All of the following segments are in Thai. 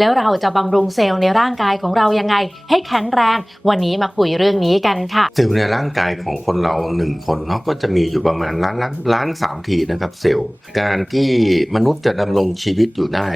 แล้วเราจะบำรุงเซลล์ในร่างกายของเรายังไง ให้แข็งแรง วันนี้มาคุยเรื่องนี้กันค่ะ เซลล์ในร่างกายของคนเราหนึ่งคนเนาะก็จะมีอยู่ประมาณล้านล้านล้านสามทีนะครับเซลล์ การที่มนุษย์จะดำรงชีวิตอยู่ได้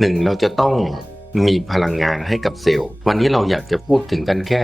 หนึ่งเราจะต้องมีพลังงานให้กับเซลล์ วันนี้เราอยากจะพูดถึงกันแค่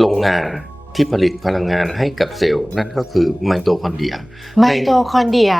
โรงงานที่ผลิตพลังงานให้กับเซลล์นั่นก็คือไมโตคอนเดรียไมโตคอนเดรีย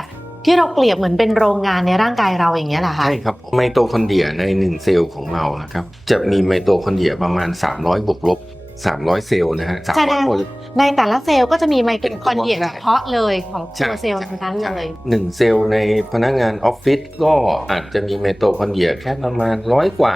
ที่เราเปรียบเหมือนเป็นโรงงานในร่างกายเราอย่างเงี้ยเหรอคะใช่ครับไมโตคอนเดรียในหนึ่งเซลล์ของเรานะครับจะมีไมโตคอนเดรียประมาณ 300บวกลบ300 เซลล์นะฮะแสดง300คนในแต่ละเซลล์ก็จะมีไมโตคอนเดรียเฉพาะเลยของใช่ตัวเซลล์นั้นเลยหนึ่งเซลล์ในพนักงานออฟฟิศก็อาจจะมีไมโตคอนเดรียแค่ประมาณร้อยกว่า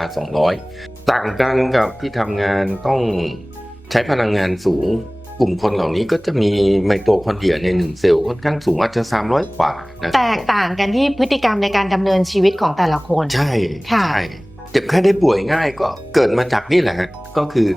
200 ต่างกันกับที่ทำงานต้องใช้พลังงานสูง กลุ่มคนเหล่านี้ก็จะมีไมโตคอนเดรียในหนึ่งเซลล์ค่อนข้างสูงอาจจะ 300 กว่านะครับแตกต่างกันที่พฤติกรรมในการดำเนินชีวิตของแต่ละคน ใช่ค่ะใช่เจ็บแค่ได้ป่วยง่ายก็เกิดมาจากนี่แหละฮะก็คือ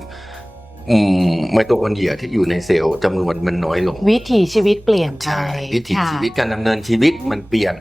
อืมไมโตคอนเดรียที่อยู่ในเซลล์จำนวนมันน้อยลง วิถีชีวิตเปลี่ยนไปใช่วิถีค่ะชีวิตการดำเนินชีวิตมันเปลี่ยน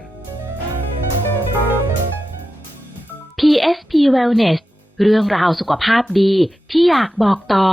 PSP Wellness เรื่องราวสุขภาพดีที่อยากบอกต่อ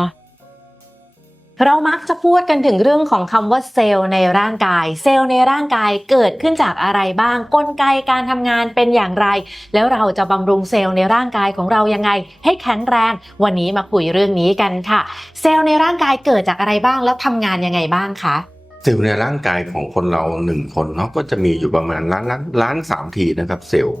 เรามักจะพูดกันถึงเรื่องของคำว่าเซลล์ในร่างกาย เซลล์ในร่างกายเกิดขึ้นจากอะไรบ้าง กลไกการทำงานเป็นอย่างไร แล้วเราจะบำรุงเซลล์ในร่างกายของเรายังไง ให้แข็งแรง วันนี้มาคุยเรื่องนี้กันค่ะ เซลล์ในร่างกายเกิดจากอะไรบ้างแล้วทำงานยังไงบ้างคะเซลล์ในร่างกายของคนเราหนึ่งคนเนาะก็จะมีอยู่ประมาณล้านล้านล้านสามทีนะครับ เซลล์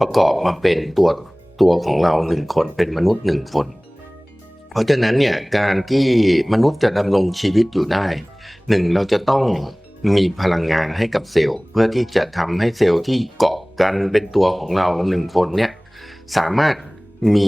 ประกอบมาเป็นตัวตัวของเราหนึ่งคนเป็นมนุษย์หนึ่งคน เพราะฉะนั้นเนี่ยการที่มนุษย์จะดำรงชีวิตอยู่ได้หนึ่งเราจะต้องมีพลังงานให้กับเซลล์ เพื่อที่จะทำให้เซลล์ที่เกาะกันเป็นตัวของเราหนึ่งคนเนี่ยสามารถมี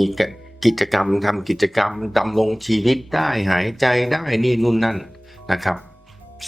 กิจกรรมทำกิจกรรมดำรงชีวิตได้หายใจได้นี่นู่นนั่นนะครับ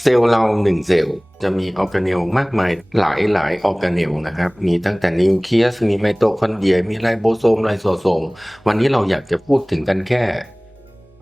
เซลล์เราหนึ่งเซลล์จะมีออร์แกเนลมากมายหลายหลายออร์แกเนลนะครับ มีตั้งแต่นิวเคลียสมีไมโตคอนเดรียมีไรโบโซมไรโซโซม วันนี้เราอยากจะพูดถึงกันแค่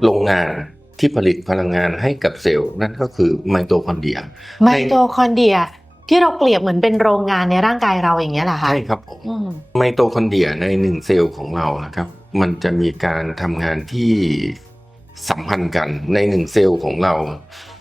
โรงงานที่ผลิตพลังงานให้กับเซลล์นั่นก็คือไมโตคอนเดรียไมโตคอนเดรียที่เราเปรียบเหมือนเป็นโรงงานในร่างกายเราอย่างเงี้ยเหรอคะใช่ครับผมอืมไมโตคอนเดรียในหนึ่งเซลล์ของเรานะครับ มันจะมีการทำงานที่สัมพันธ์กันในหนึ่งเซลล์ของเรา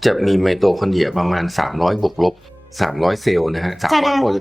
จะมีไมโตคอนเดรียประมาณ 300บวกลบ 300 เซลล์นะฮะแสดง 300คน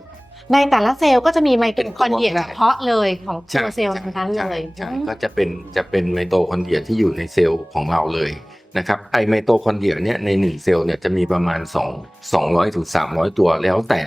ในแต่ละเซลล์ก็จะมีไมโตคอนเดรียเฉพาะเลยของใช่ตัวเซลล์นั้นเลยใช่ใช่ก็จะเป็นจะเป็นไมโตคอนเดรียที่อยู่ในเซลล์ของเราเลยนะครับไอไมโตคอนเดรียเนี่ยในหนึ่งเซลล์เนี่ยจะมีประมาณ 2 200ถึง300 ตัวแล้วแต่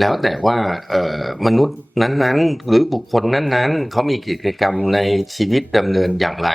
แล้วแต่ว่าเอ่อมนุษย์นั้นๆ หรือบุคคลนั้นๆ เขามีกิจกรรมในชีวิตดำเนินอย่างไร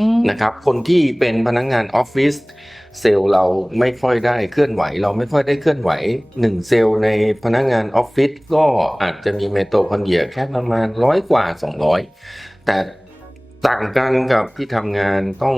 อืมนะครับ คนที่เป็นพนักงานออฟฟิศเซลล์เราไม่ค่อยได้เคลื่อนไหว เราไม่ค่อยได้เคลื่อนไหวหนึ่งเซลล์ในพนักงานออฟฟิศก็อาจจะมีไมโตคอนเดรียแค่ประมาณร้อยกว่า 200 แต่ต่างกันกับที่ทำงานต้อง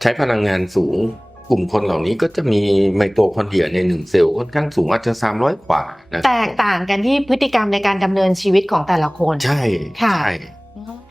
ใช้พลังงานสูง กลุ่มคนเหล่านี้ก็จะมีไมโตคอนเดรียในหนึ่งเซลล์ค่อนข้างสูงอาจจะ 300 กว่านะคแตรับกต่างกันที่พฤติกรรมในการดำเนินชีวิตของแต่ละคน ใช่ค่ะใช่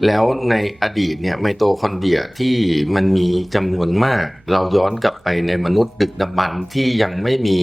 แล้วในอดีตเนี่ยไมโตคอนเดรียที่มันมีจำนวนมาก เราย้อนกลับไปในมนุษย์ดึกดำบรรพ์ที่ยังไม่มี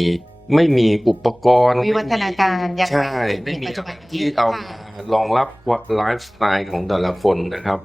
ไม่มีอุปกรณ์ วิวัฒนาการยังใช่ ไม่มีอะไรที่เอามารองรับไลฟ์สไตล์ของแต่ละคนนะครับ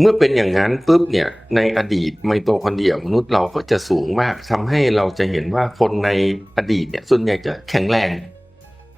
เมื่อเป็นอย่างนั้นปุ๊บเนี่ยในอดีตไมโตคอนเดรียมนุษย์เราก็จะสูงมากทำให้เราจะเห็นว่าคนในอดีตเนี่ยส่วนใหญ่จะแข็งแรง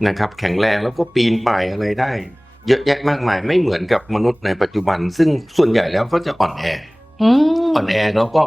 นะครับ แข็งแรงแล้วก็ปีนป่ายอะไรได้ เยอะแยะมากมายไม่เหมือนกับมนุษย์ในปัจจุบัน ซึ่งส่วนใหญ่แล้วก็จะอ่อนแออืมอ่อนแอแล้วก็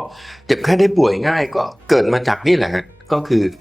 เจ็บแค่ได้ป่วยง่ายก็เกิดมาจากนี่แหละฮะก็คืออืม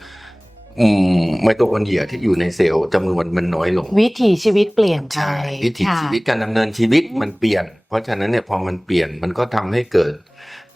ไมโตคอนเดรียที่อยู่ในเซลล์จำนวนมันน้อยลง วิถีชีวิตเปลี่ยนไปใช่วิถีค่ะชีวิตการดำเนินชีวิตมันเปลี่ยน เพราะฉะนั้นเนี่ยพอมันเปลี่ยนมันก็ทำให้เกิด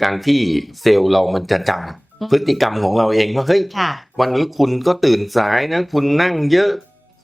การที่เซลล์เรามันจะจำพฤติกรรมของเราเองว่าเฮ้ยค่ะ วันนี้คุณก็ตื่นสายนะ คุณนั่งเยอะ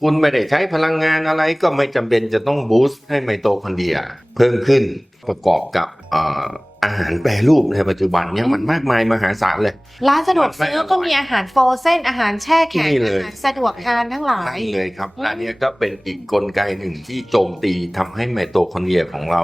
คุณไม่ได้ใช้พลังงานอะไรก็ไม่จำเป็นจะต้องบูสต์ให้ไมโตคอนเดรียเพิ่มขึ้นประกอบกับเอ่อ อาหารแปรรูปในปัจจุบันเนี่ยมันมากมายมหาศาลเลย ร้านสะดวกซื้อก็มีอาหารโฟรเซนอาหารแช่แข็งนี่เลยอาหารสะดวกทานทั้งหลายนั่นเลยครับอืมอันนี้ก็เป็นอีกกลไกหนึ่งที่โจมตีทำให้ไมโตคอนเดรียของเรา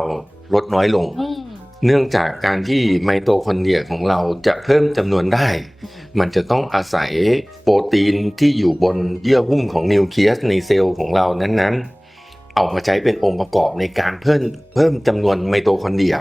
ลดน้อยลงอืมเนื่องจากการที่ไมโตคอนเดรียของเราจะเพิ่มจำนวนได้ มันจะต้องอาศัยโปรตีนที่อยู่บนเยื่อหุ้มของนิวเคลียสในเซลล์ของเรานั้นเอามาใช้เป็นองค์ประกอบในการเพิ่มเพิ่มจำนวนไมโตคอนเดรีย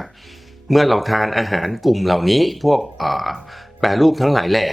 เมื่อเราทานอาหารกลุ่มเหล่านี้ พวกเอ่อแปรรูปทั้งหลายแหล่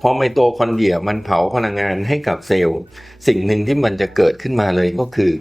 พอไมโตคอนเดรียมันเผาพลังงานให้กับเซลล์ สิ่งหนึ่งที่มันจะเกิดขึ้นมาเลยก็คือ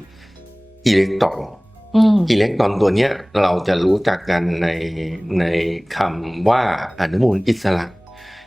อิเล็กตรอนอืมอิเล็กตรอนตัวเนี้ยเราจะรู้จักกันในในคำว่าอนุมูลอิสระ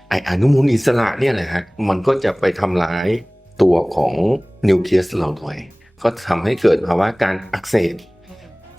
ไออนุมูลอิสระเนี่ยแหละฮะมันก็จะไปทำร้ายตัวของนิวเคลียสเราด้วยก็ทำให้เกิดภาวะการอักเสบ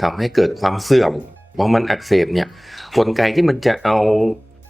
ทำให้เกิดความเสื่อมเพราะมันอักเสบเนี่ย กลไกที่มันจะเอา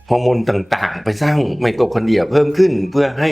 ฮอร์โมนต่างๆ ไปสร้างไมโตคอนเดรียเพิ่มขึ้นเพื่อให้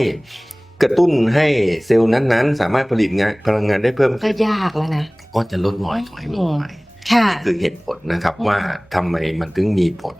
กระตุ้นให้เซลล์นั้นๆ สามารถผลิตงานพลังงานได้เพิ่มก็ขึ้นยากแล้วนะ ก็จะลดน้อยถอยลงไปค่ะ คือเหตุผลนะครับอืมว่าทำไมมันถึงมีผล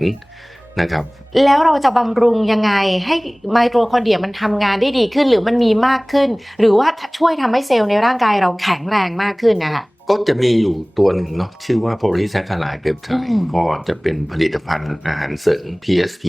นะครับ แล้วเราจะบำรุงยังไง ให้ไมโตคอนเดรียมันทำงานได้ดีขึ้น หรือมันมีมากขึ้น หรือว่าช่วยทำให้เซลล์ในร่างกายเราแข็งแรงมากขึ้นนะคะ ก็จะมีอยู่ตัวหนึ่งเนาะชื่อว่า polysaccharide peptide อืมก็จะเป็นผลิตภัณฑ์อาหารเสริม PSP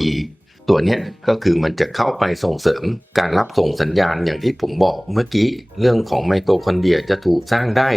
ตัวเนี้ยก็คือมันจะเข้าไปส่งเสริมการรับส่งสัญญาณอย่างที่ผมบอกเมื่อกี้เรื่องของไมโตคอนเดรียจะถูกสร้างได้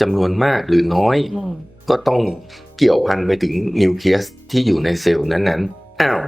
จำนวนมากหรือน้อยอืมก็ต้องเกี่ยวพันไปถึงนิวเคลียสที่อยู่ในเซลล์นั้นๆอ้าว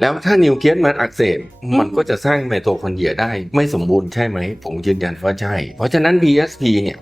แล้วถ้านิวเคลียสมันอักเสบมันก็จะสร้างไมโตคอนเดรียได้ ไม่สมบูรณ์ใช่ไหม ผมยืนยันว่าใช่ เพราะฉะนั้น BSP เนี่ย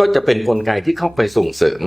ก็จะเป็นกลไกที่เข้าไปส่งเสริม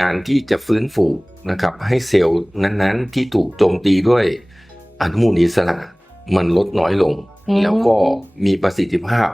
การที่จะฟื้นฟูนะครับ ให้เซลล์นั้นๆ ที่ถูกโจมตีด้วยอนุมูลอิสระมันลดน้อยลงอืมแล้วก็มีประสิทธิภาพ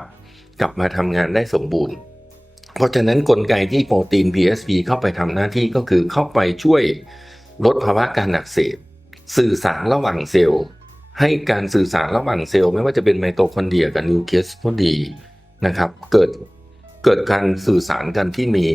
กลับมาทำงานได้สมบูรณ์ เพราะฉะนั้นกลไกที่โปรตีน PSP เข้าไปทำหน้าที่ก็คือเข้าไปช่วยลดภาวะการอักเสบสื่อสารระหว่างเซลล์ ให้การสื่อสารระหว่างเซลล์ ไม่ว่าจะเป็นไมโตคอนเดรียกับนิวเคลียสก็ดีนะครับ เกิด เกิดการสื่อสารกันที่มี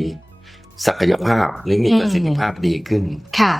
ศักยภาพหรือมีประสิทธิภาพดีขึ้น ค่ะ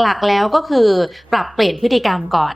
หลักๆแล้วก็คือปรับเปลี่ยนพฤติกรรมก่อน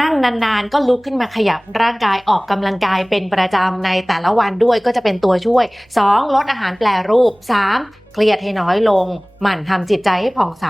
นั่งนานๆ ก็ลุกขึ้นมาขยับร่างกายออกกำลังกายเป็นประจำในแต่ละวันด้วยก็จะเป็นตัวช่วย 2. ลดอาหารแปรรูป 3. เครียดให้น้อยลง หมั่นทำจิตใจให้ผ่องใส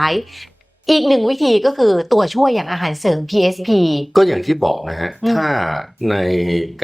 อีกหนึ่งวิธีก็คือตัวช่วยอย่างอาหารเสริม PSP ก็อย่างที่บอกนะฮะอืมถ้าใน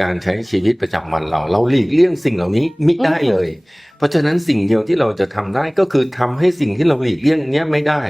การใช้ชีวิตประจำวันเรา เราหลีกเลี่ยงสิ่งเหล่านี้มิได้อืมเลย เพราะฉะนั้นสิ่งเดียวที่เราจะทำได้ก็คือทำให้สิ่งที่เราหลีกเลี่ยงเนี้ยไม่ได้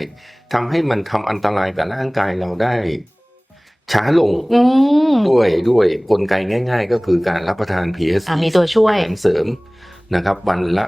ทำให้มันทำอันตรายกับร่างกายเราได้ ช้าลงอืมด้วยด้วยกลไกง่าย ๆ ก็คือการรับประทาน PS อะมีตัวช่วยอาหารเสริมนะครับ วันละ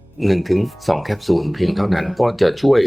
1-2ถึง2แคปซูลเพียงเท่านั้นก็จะช่วย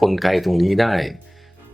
กลไกตรงนี้ได้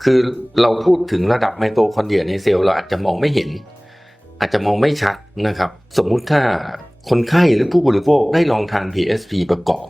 คือเราพูดถึงระดับไมโตคอนเดรียในเซลล์เราอาจจะมองไม่เห็น อาจจะมองไม่ชัดนะครับ สมมุติถ้าคนไข้หรือผู้บริโภคได้ลองทาน PSP ประกอบ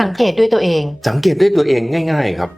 สังเกตด้วยตัวเอง สังเกตด้วยตัวเองง่าย ๆ ครับ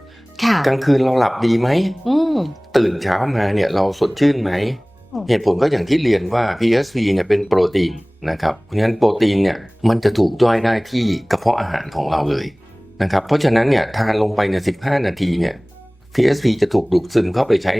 ค่ะกลางคืนเราหลับดีไหมอืมตื่นเช้ามาเนี่ยเราสดชื่นไหมอืมเหตุผลก็อย่างที่เรียนว่า PSP เนี่ยเป็นโปรตีนนะครับ เพราะฉะนั้นโปรตีนเนี่ยมันจะถูกย่อยได้ที่กระเพาะอาหารของเราเลย นะครับเพราะฉะนั้นเนี่ยทานลงไปเนี่ย15นาทีเนี่ย PSP จะถูกดูดซึมเข้าไปใช้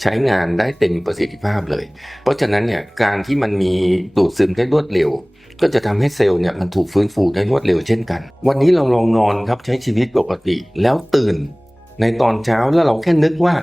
ใช้งานได้เต็มประสิทธิภาพเลย เพราะฉะนั้นเนี่ยการที่มันมีดูดซึมได้รวดเร็ว ก็จะทำให้เซลล์เนี่ยมันถูกฟื้นฟูได้รวดเร็วเช่นกัน วันนี้เราลองนอนครับใช้ชีวิตปกติแล้วตื่น ในตอนเช้าแล้วเราแค่นึกว่า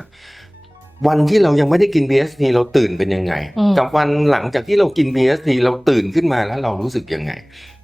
วันที่เรายังไม่ได้กิน BSP เราตื่นเป็นยังไงอืมกับวันหลังจากที่เรากิน BSP เราตื่นขึ้นมาแล้วเรารู้สึกยังไง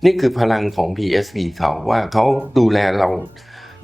นี่คือพลังของ PSP เขาว่าเขาดูแลเรา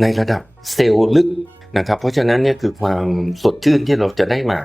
ในระดับเซลล์ลึกนะครับ เพราะฉะนั้นเนี่ยคือความสดชื่นที่เราจะได้มา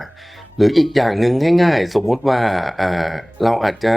หรืออีกอย่างหนึ่งง่ายๆ สมมุติว่าอ่าเราอาจจะ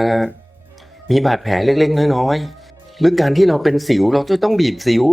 มีบาดแผลเล็กๆ น้อยๆ หรือการที่เราเป็นสิวเราจะต้องบีบสิว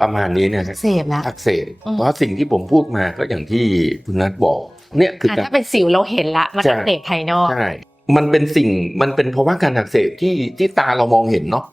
ประมาณนี้เนี่ยเสพแล้วอักเสบอืมเพราะสิ่งที่ผมพูดมาก็อย่างที่คุณนัทบอก เนี่ยคืออะการถ้าเป็นสิวเราเห็นละมันใช่อักเสบภายนอกใช่มันเป็นสิ่งมันเป็นภาวะการอักเสบที่ที่ตาเรามองเห็นเนาะ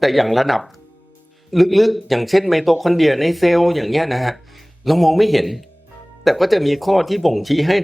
แต่อย่างระดับลึกๆ อย่างเช่นไมโตคอนเดรียในเซลล์อย่างเงี้ยนะฮะเรามองไม่เห็น แต่ก็จะมีข้อที่บ่งชี้ให้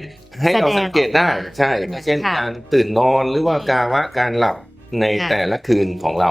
ให้เราแสดงสังเกตได้ออกมาใช่เช่นค่ะการตื่นนอนหรือว่าอืมกาวะการหลับในค่ะแต่ละคืนของเรา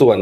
ส่วน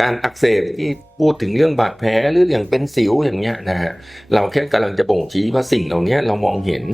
การอักเสบที่พูดถึงเรื่องบาดแผลหรืออย่างเป็นสิวอย่างเงี้ยนะฮะเราแค่กำลังจะบ่งชี้ว่าสิ่งเหล่านี้เรามองเห็น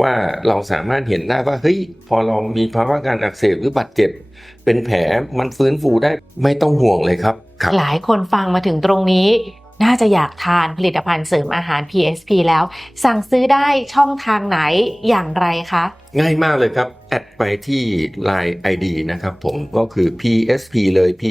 ว่าเราสามารถเห็นได้ว่าเฮ้ยพอเรามีภาวะการอักเสบหรือบาดเจ็บ เป็นแผลมันฟื้นฟูได้ไม่ต้องห่วงเลยครับครับหลายคนฟังมาถึงตรงนี้น่าจะอยากทานผลิตภัณฑ์เสริมอาหาร PSP แล้ว สั่งซื้อได้ช่องทางไหนอย่างไรคะ ง่ายมากเลยครับ แอดไปที่ Line ID นะครับผมก็คือ PSP เลย P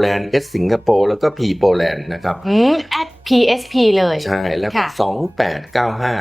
แลนด์ S สิงคโปร์แล้วก็ P โปแลนด์นะครับอืม at PSP เลย ใช่แล้วก็ค่ะ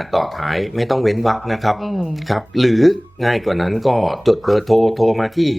2895 ต่อท้ายไม่ต้องเว้นวรรคนะครับอืมครับ หรือง่ายกว่านั้นก็จดเบอร์โทรโทรมาที่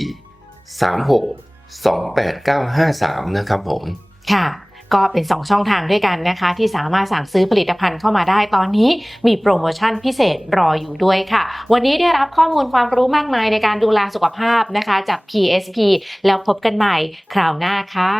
094 36 28953 นะครับผม ค่ะ ก็เป็น 2 ช่องทางด้วยกันนะคะ ที่สามารถสั่งซื้อผลิตภัณฑ์เข้ามาได้ตอนนี้มีโปรโมชั่นพิเศษรออยู่ด้วยค่ะ วันนี้ได้รับข้อมูลความรู้มากมายในการดูแลสุขภาพนะคะจาก PSP แล้วพบกันใหม่คราวหน้าค่ะ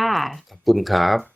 ขอบคุณครับ